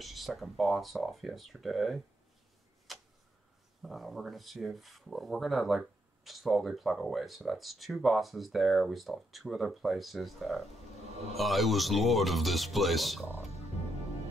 finished the second boss off yesterday. Uh, we're gonna see if we're gonna like slowly plug away. So that's two bosses there. We still have two other places that. I was lord of this place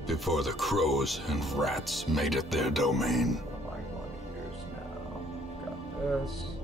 before the crows and rats made it their domain. What am I going to use now? Got this.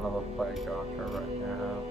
Don't have a plague doctor right now.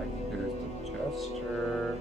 I can use the jester.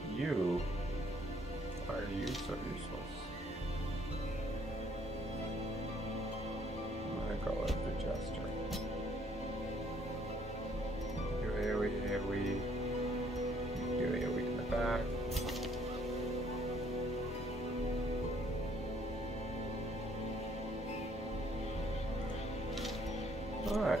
Alright.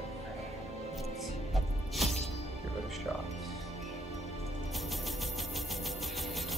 Let's give it a shot.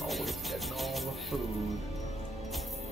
Always getting all the food.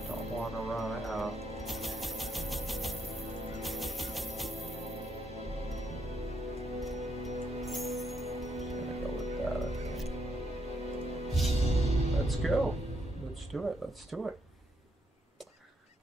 Don't want to run out. Go. Let's go. Let's do it. Let's do it.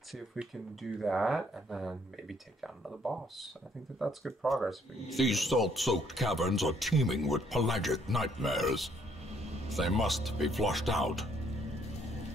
see if we can do that and then maybe take down boss. I think that that's good progress. If we can These salt-soaked caverns are teeming with pelagic nightmares. They must be flushed out.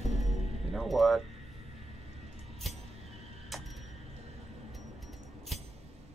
You know what?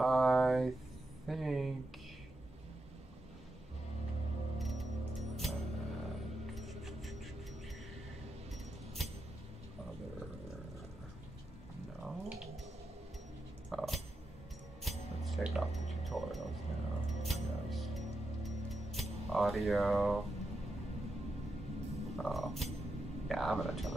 I think. Audio.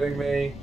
Freaking me?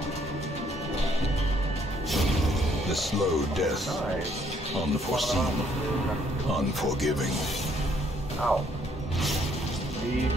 Oh. The slow death. Nice. Unforeseen. Unforgiving. Ow. Deep.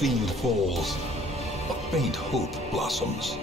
fiend falls, a faint hope blossoms.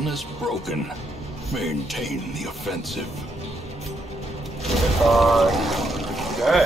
One is broken. Maintain the offensive. Uh, okay.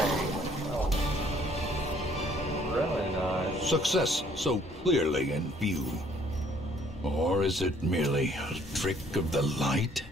Really nice. Success so clearly in view. Or is it merely a trick of the light?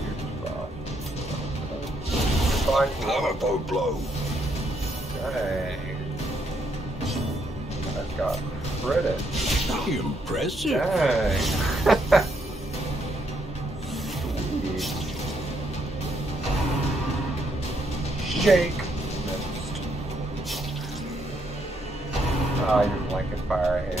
Ah, your blanket fire, it.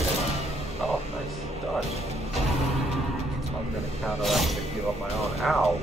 Oh, nice dodge. I'm gonna counteract the heal of my own. Ow.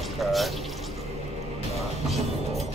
Okay. Not cool.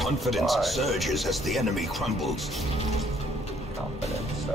Confidence Why? surges as the enemy crumbles. confidence, this is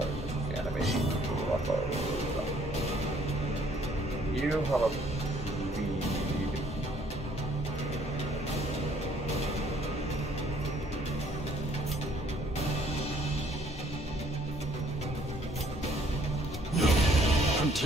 the enemy. crumbles. You have a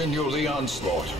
Continue the onslaught.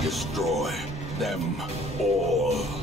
Destroy them all.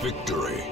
Victory.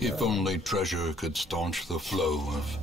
If only treasure could staunch the flow of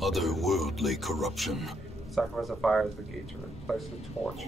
otherworldly corruption. Sacrifice a fire as the gate to replace the torch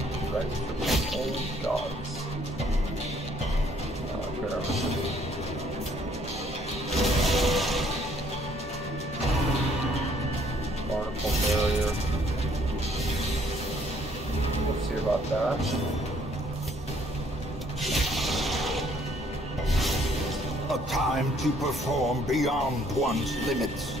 to perform beyond one's limits.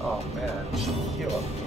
Oh man, heal up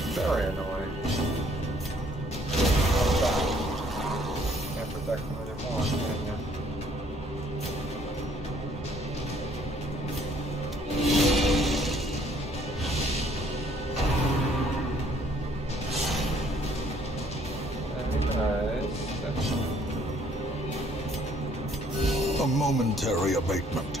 momentary abatement.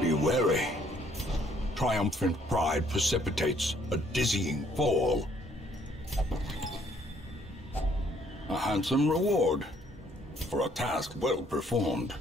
Be wary. Triumphant pride precipitates a dizzying fall. A handsome reward for a task well performed.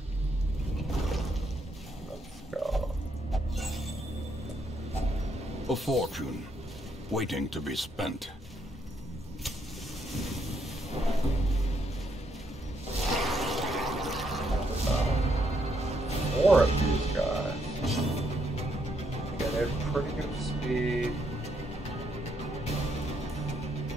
Let's go. A fortune waiting to be spent.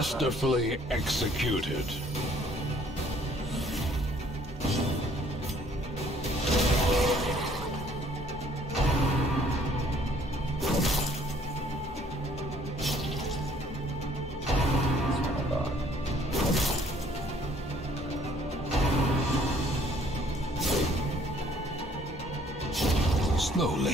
Masterfully executed.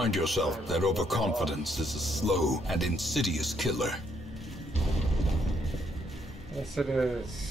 Remind yourself that overconfidence is a slow and insidious killer. Yes, it is.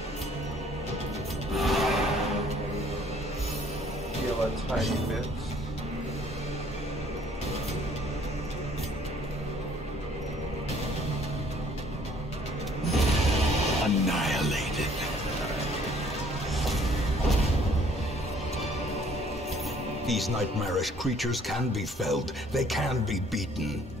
Nightmarish creatures can be felled. They can be beaten.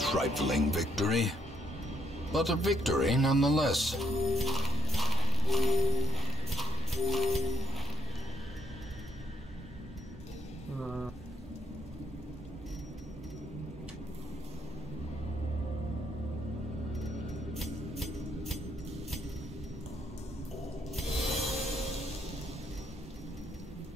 Trifling victory, but a victory nonetheless.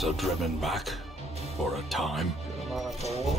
Things are driven back for a time. Too.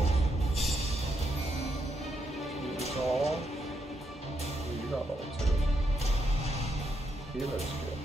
Healer's good.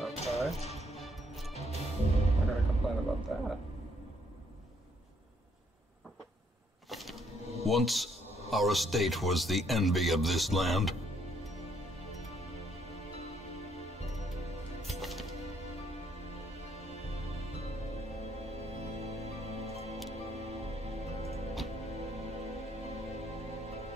Okay. I'm gonna complain about that. Once, our estate was the envy of this land.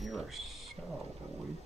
you are so weak.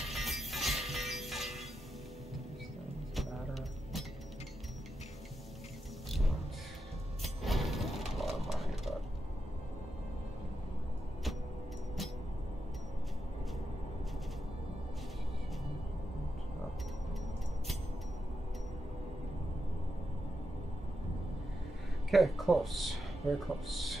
Okay, close. Very close.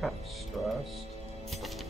Kind of stressed.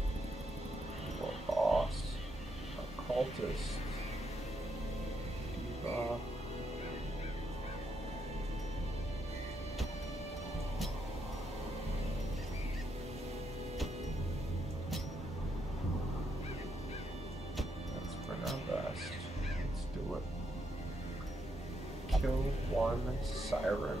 One siren.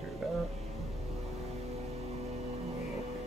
Do that.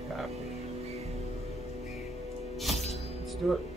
Happy. Let's do it.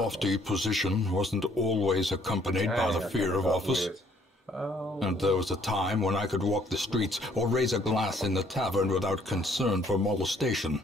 Lofty position wasn't always accompanied by the fear kinda office. Oh, And there was a time when I could walk the streets or raise a glass in the tavern without concern for molestation.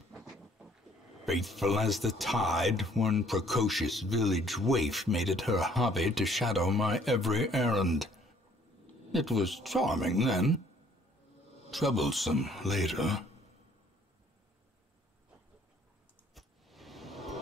Faithful as the tide, one precocious village waif made it her hobby to shadow my every errand. It was charming then, troublesome later.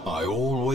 I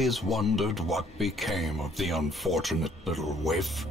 always wondered what became of the unfortunate little waif.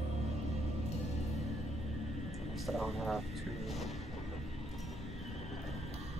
Least I don't have to.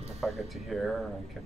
If I get to here, I can.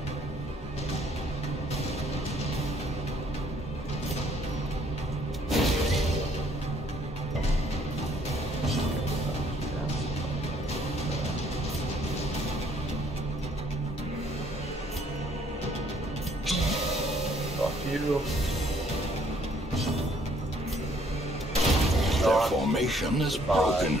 Formation is broken.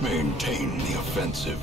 Maintain the offensive.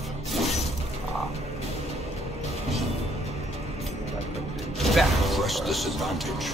That. Press disadvantage.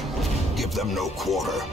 Give them no quarter.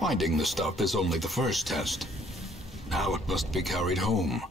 Finding the stuff is only the first test. Now it must be carried home.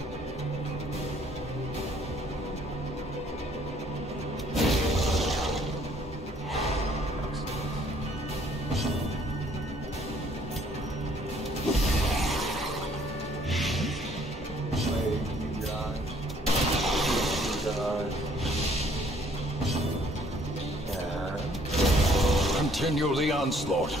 Onslaught.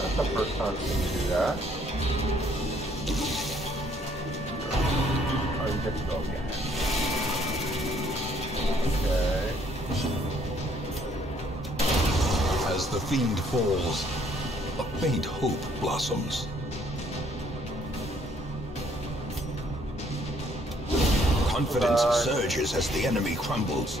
Confidence Bye. surges as the enemy crumbles.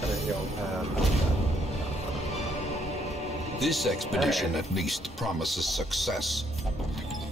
Gonna heal him. This expedition at least promises success.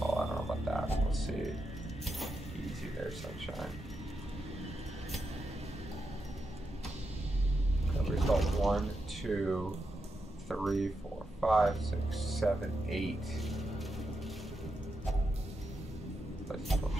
Oh, I don't know about that. We'll see. Easy there, sunshine. Okay, result one, two, three, four, five, six, seven, eight. Let's go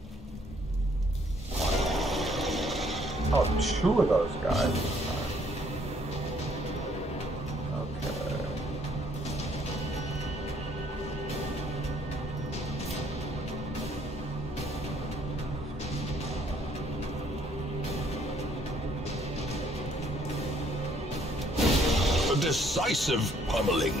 decisive pummeling.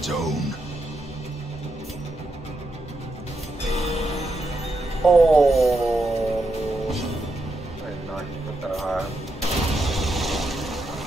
its own. Oh. I didn't put that high.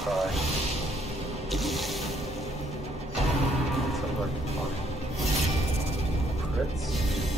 Sorry. Crits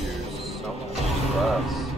use so much stress.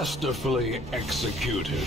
Masterfully executed.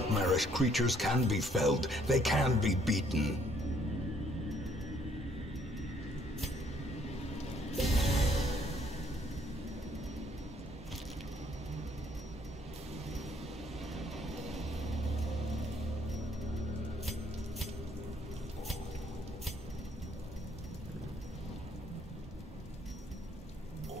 Nightmarish creatures can be felled. They can be beaten.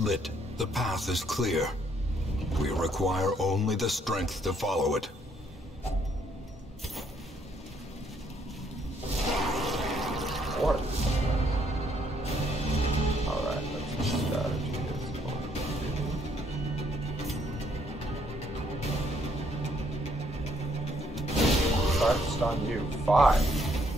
Lit. The path is clear. We require only the strength to follow it.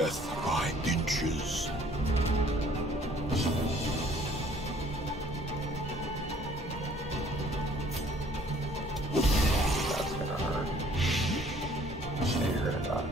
Death by inches. That's gonna hurt. You're gonna die.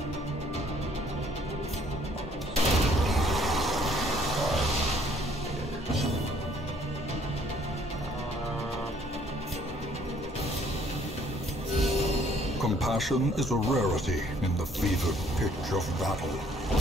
Compassion is a rarity in the fevered pitch of battle.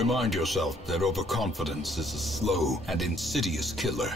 Remind yourself that overconfidence is a slow and insidious killer.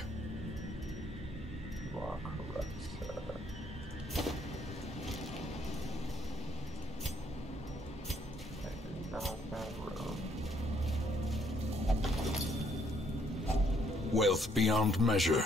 Wealth beyond measure.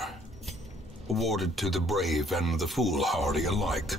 Awarded to the brave and the foolhardy alike.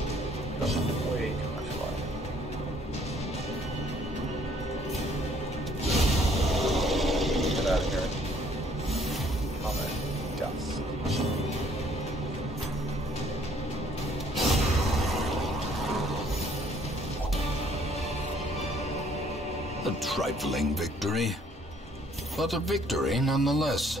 but a victory nonetheless.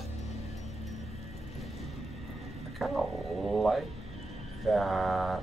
I kind of like that.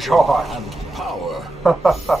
charge. Power.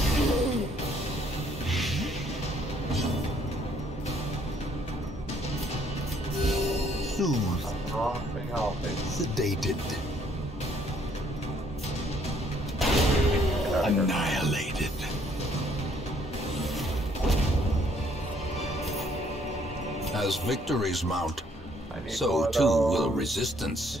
resistance.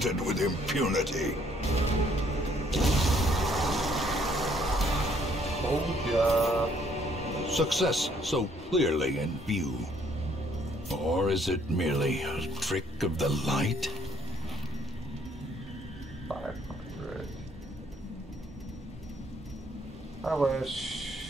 Executed with impunity. Oh yeah. Success so clearly in view. Or is it merely a trick of the light? Five hundred. I wish.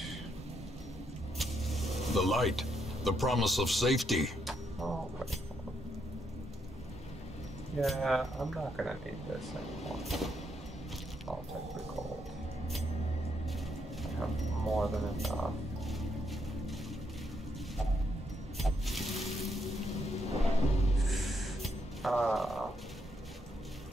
The light, the promise of safety.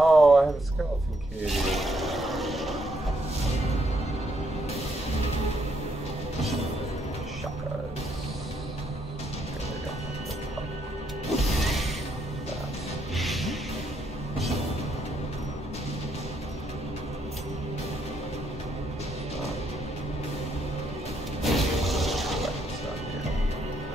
Oh, I have a skeleton key.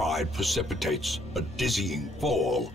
Pride precipitates a dizzying fall.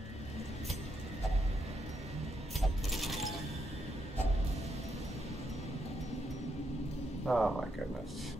Oh my goodness.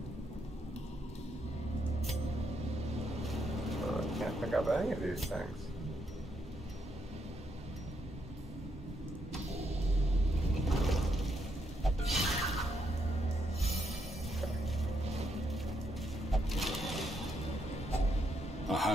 Uh, I can't pick up any of these things.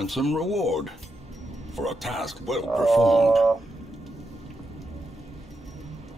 Handsome reward for a task well performed. Uh,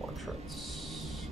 portraits.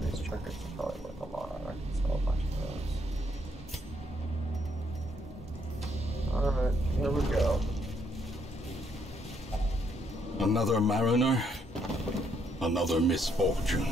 These trinkets are probably worth a lot. I can sell a bunch of those. Alright, here we go. Another mariner, another misfortune.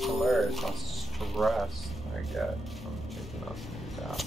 Hilarious how stressed I get from taking those things out.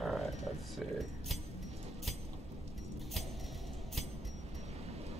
Alright, let's see.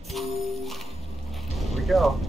Here we go.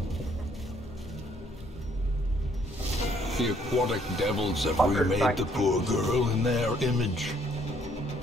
The aquatic devils have remade the poor girl in their image.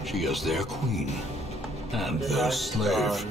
She is their queen and their slave.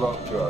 Not look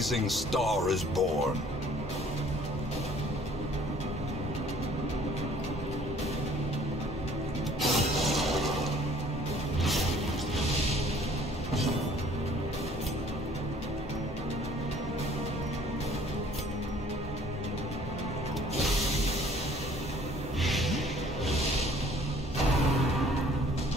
blazing star is born.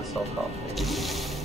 myself up.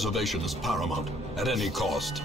preservation is paramount, at any cost.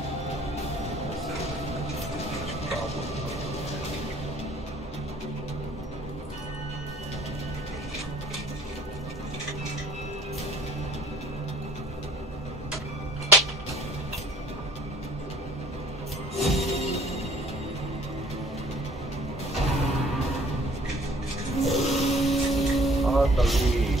the lead.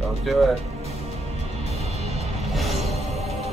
Don't do it.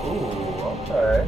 Ooh, okay.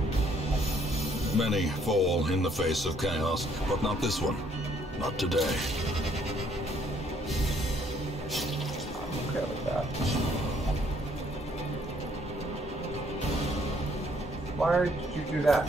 Many fall in the face of chaos, but not this one. Not today. I'm okay with that. Why did you do that?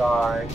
Die.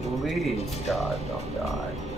Please, God, don't die.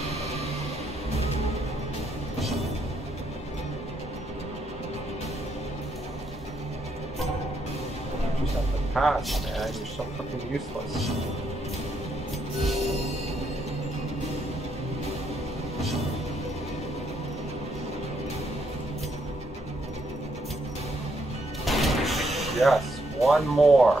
One more.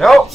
Nope.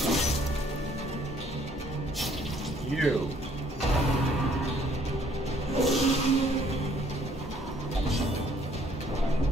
You.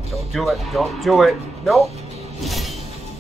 Don't do it. Don't do it. Nope.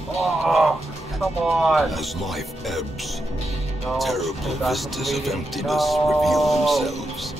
Oh, come on. As life ebbs, No, terrible vistas of emptiness no. reveal themselves.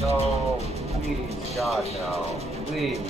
No, please, God, no. Please.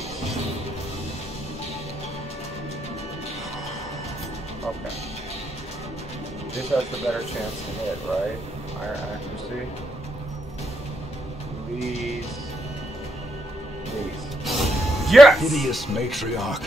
Yes! Hideous matriarch,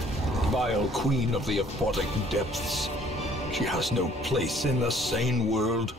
vile queen of the aphotic depths. She has no place in the sane world.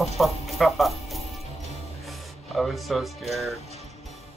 Oh my god. I was so scared.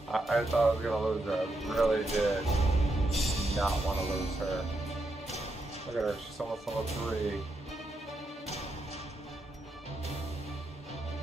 I, I thought I was gonna lose her. I really did. not want to lose her. Look at her, she's almost level 3.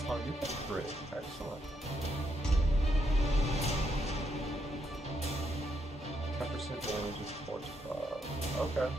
Oh, you got 3. Excellent. 10% damage is 45. Okay.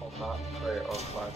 Will not pray or flash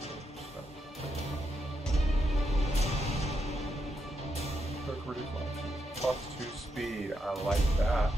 Quick reflex. Plus 2 speed. I like that.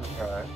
Okay.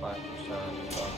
Five percent.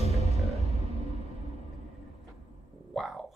Okay. Wow.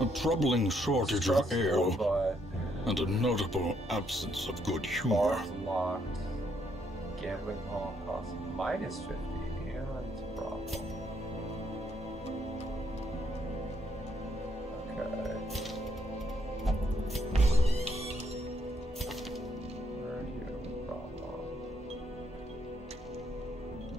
A troubling shortage of ale but and a notable absence of good humor. bars locked. Gambling hall costs minus 50. Yeah, that's a problem. Okay.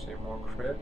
Accuracy, more crit.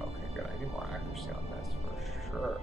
Okay, good. I need more accuracy on this for sure.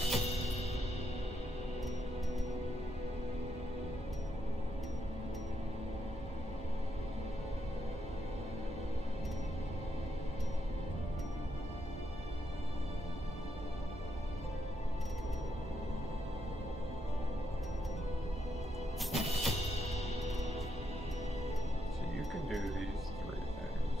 do these three things.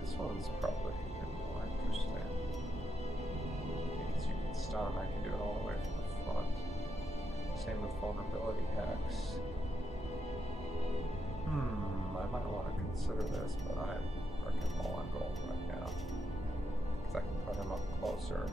This one's probably even more interesting. Because you can stun, I can do it all the way from the front. Same with vulnerability hex. Hmm, I might want to consider this, but I'm freaking all on gold right now. Because I can put him up closer.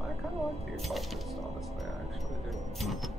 I kind of like the occultist, honestly, I actually do.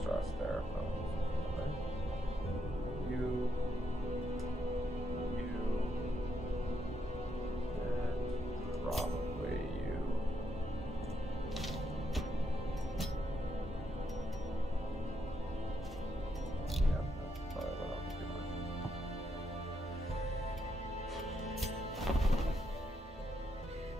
Stress there.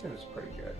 seems pretty good.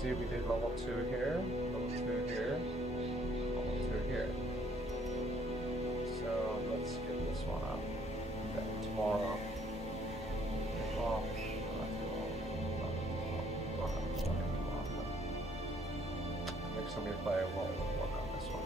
see we did level 2 here, level 2 here, level 2 here. So let's get this one up. Then tomorrow. Tomorrow. Next time we play, we'll work on this one.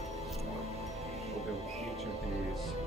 We'll do each of these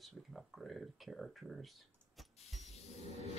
so we can upgrade characters.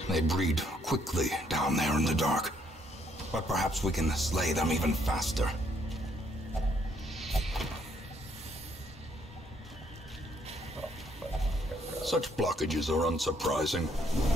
They breed quickly down there in the dark. But perhaps we can slay them even faster. Such blockages are unsurprising.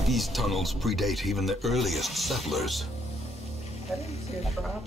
These tunnels predate even the earliest settlers. I didn't see a drop.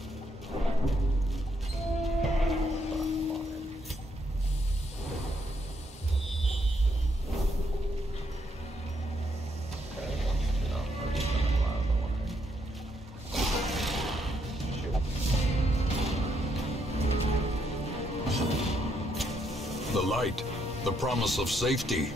of safety.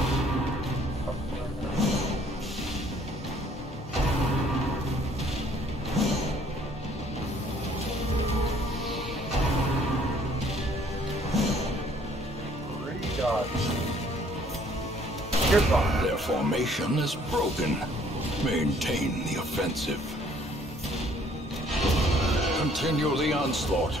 onslaught.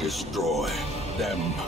Destroy them.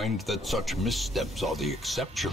that such missteps are the exception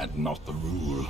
and not the rule.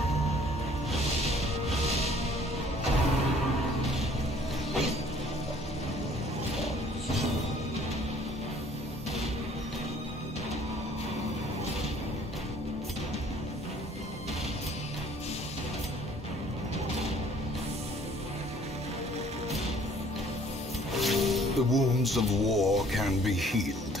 wounds of war can be healed,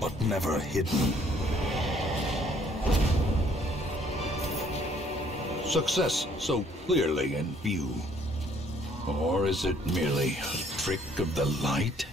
but never hidden. Success so clearly in view. Or is it merely a trick of the light?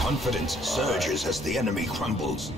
Confidence surges as the enemy crumbles.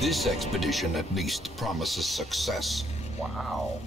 This expedition at least promises success. Wow.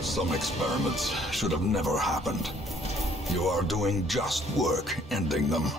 Some experiments should have never happened. You are doing just work ending them.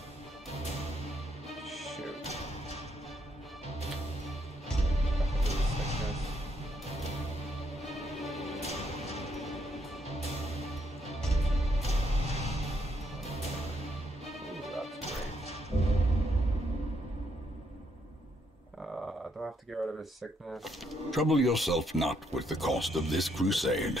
Trouble yourself not with the cost of this crusade.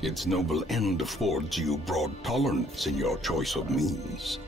Its noble end affords you broad tolerance in your choice of means.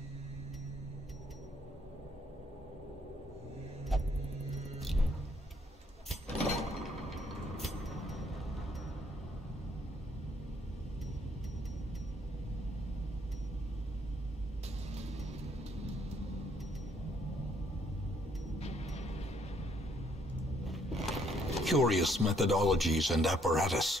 Curious methodologies and apparatus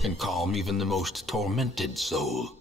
can calm even the most tormented soul.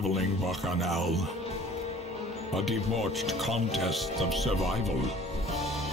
Traveling bacchanal. A debauched contest of survival.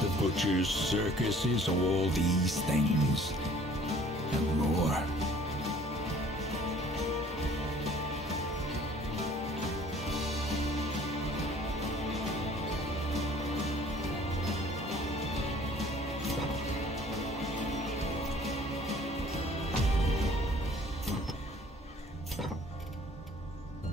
The butcher's circus is all these things.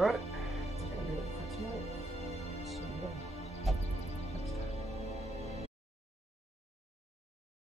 Alright.